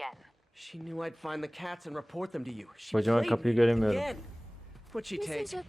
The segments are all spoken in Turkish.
again. She knew I'd find the cats and report them to you. She Kocaman played kapıyı göremiyorum. again. What'd she take? Mesaj at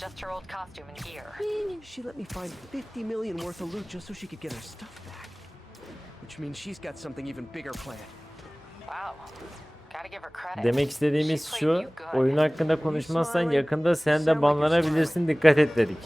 Just her old costume and gear. She let me find 50 million worth of loot just so she could get her stuff back. Which means she's got something even bigger planned. Wow. Gotta give her credit. Demek istediğimiz şu, oyun hakkında konuşmazsan yakında sen de banlanabilirsin dikkat et dedik.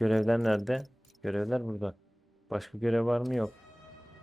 Görevler nerede? Görevler burada. Başka görev var mı? Yok.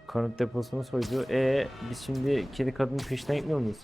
Kanıt deposunu soydu. E biz şimdi kedi kadının peşinden gitmiyor muyuz?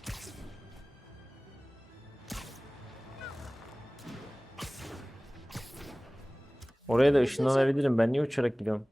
Oraya da ışınlanabilirim. Ben niye uçarak gidiyorum?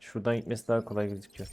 Şuradan gitmesi daha kolay gözüküyor.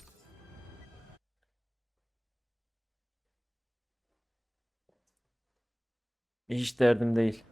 Hiç derdim değil.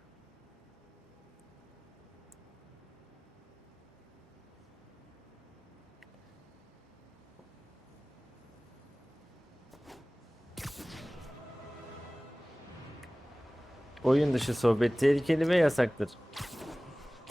Oyun dışı sohbet tehlikeli ve yasaktır.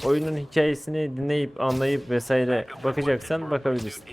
Oyunun hikayesini dinleyip anlayıp vesaire bakacaksan bakabilirsin.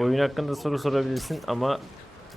Oyun hakkında soru sorabilirsin ama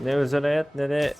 ne özel hayat ne de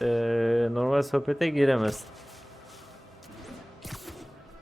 eee, normal sohbete giremez.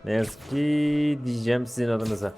Ne yazık ki diyeceğim sizin adınıza.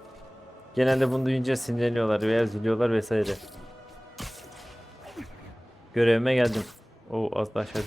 Genelde bunu duyunca sinirleniyorlar veya üzülüyorlar vesaire. Görevime geldim. O az daha aşağı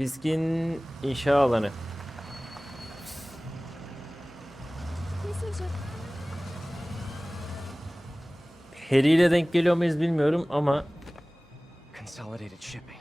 Piskin inşa alanı. Harry ile denk geliyor muyuz bilmiyorum ama Consolidated shipping.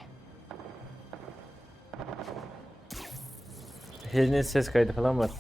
Harry'nin ses kaydı falan var.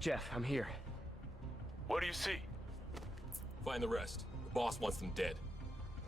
Jeff, I'm here. What do you see? Find the rest. The boss wants them dead.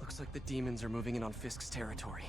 Looks like the demons are moving in on Fisk's territory.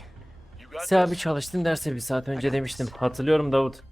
Sen abi çalıştın derse bir saat önce demiştim. Hatırlıyorum Davut.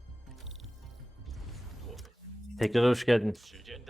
Tekrar hoş geldin.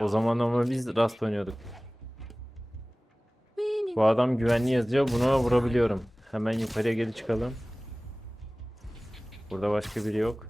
O zaman ama biz Rust oynuyorduk. Bu adam güvenli yazıyor. Buna vurabiliyorum. Hemen yukarıya geri çıkalım. Burada başka biri yok.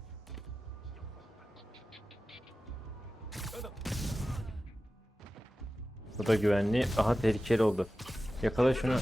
Bu da güvenli. Aha tehlikeli oldu. Yakala şunu.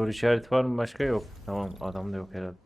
Soru işareti var mı başka? Yok. Tamam adam da yok herhalde.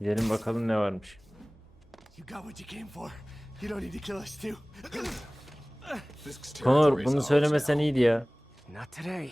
Gidelim bakalım ne varmış. İs bunu söylemesen iyiydi ya. Not today.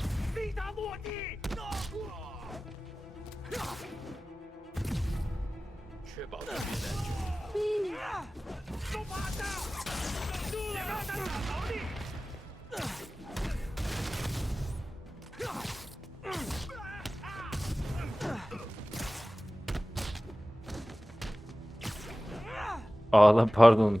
Ağla pardon.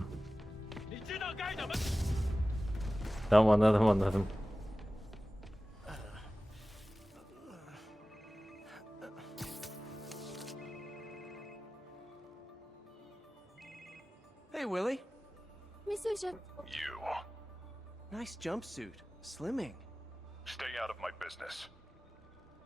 Tamam anladım anladım. Hey, Willie. Mesaj at. You Nice jumpsuit. Slimming. stay out of my business.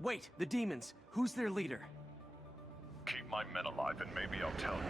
Wait, the demons. Who's their leader? Keep my men alive, and maybe I'll tell you.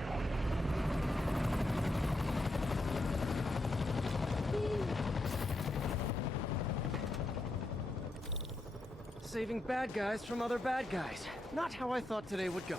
Saving bad guys from other bad guys. Not how I thought today would go.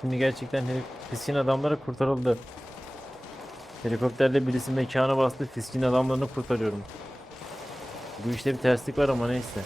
Şimdi gerçekten Fisk'in adamları kurtarıldı. Helikopterle birisi mekana bastı. Fisk'in adamlarını kurtarıyorum. Bu işte bir terslik var ama neyse.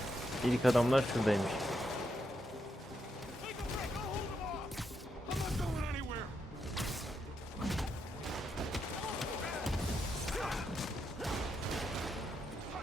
İlk adamlar şuradaymış.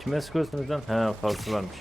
Kime sıkıyorsunuz lan? Ha fazla varmış.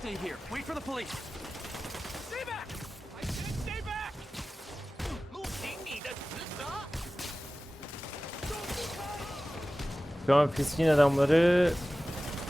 stay here. Wait for the police. Stay back! I said stay back! Şu an piskin adamları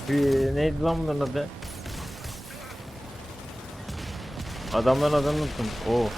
ee, neydi lan bunların adı? Adamların adını unuttum. Oh.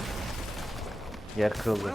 Yer kırıldı.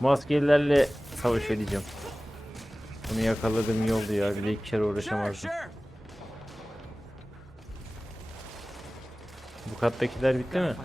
Maskelilerle savaş edeceğim. Bunu yakaladığım iyi oldu ya. Bir iki kere uğraşamazdım. Bu kattakiler bitti mi?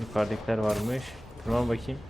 Yukarıdakiler varmış. Tırman bakayım.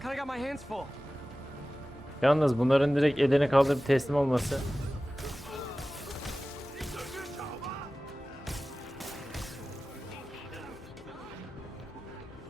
Kinda got my hands full. Yalnız bunların direkt elini kaldırıp teslim olması.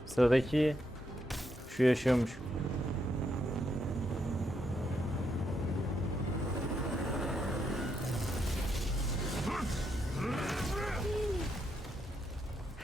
Sıradaki şu yaşıyormuş.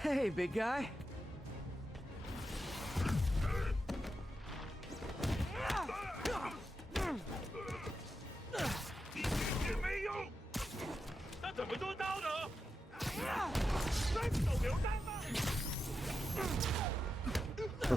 Hey, big guy.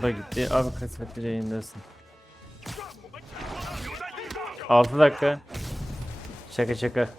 Da gitti. Abi kaç saattir yayındasın? 6 dakika. Şaka şaka.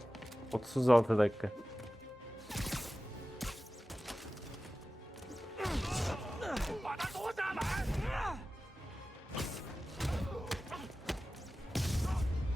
36 dakika.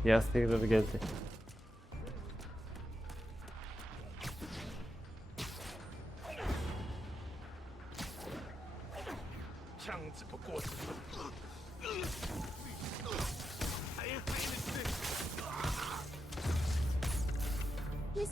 Yastığı da geldi.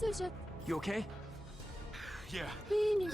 At. You okay? Benim.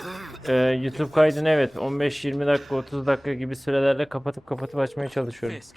Ee, YouTube kaydını evet 15-20 dakika 30 dakika gibi sürelerle kapatıp kapatıp açmaya çalışıyorum. Fisk,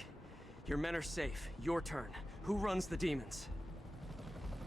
your men are safe. Your turn. Who runs the demons?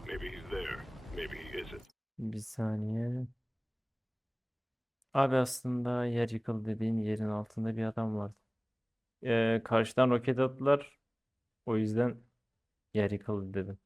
Maybe he's there. Maybe he isn't. Bir saniye. Abi aslında yer yıkıldı dediğin yerin altında bir adam vardı. Ee, karşıdan roket attılar. O yüzden yer yıkıldı dedim.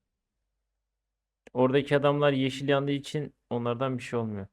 Oradaki adamlar yeşil yandığı için onlardan bir şey olmuyor.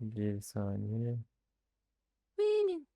Bir saniye. Benim.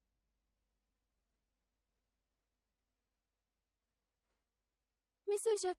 Mesaj at.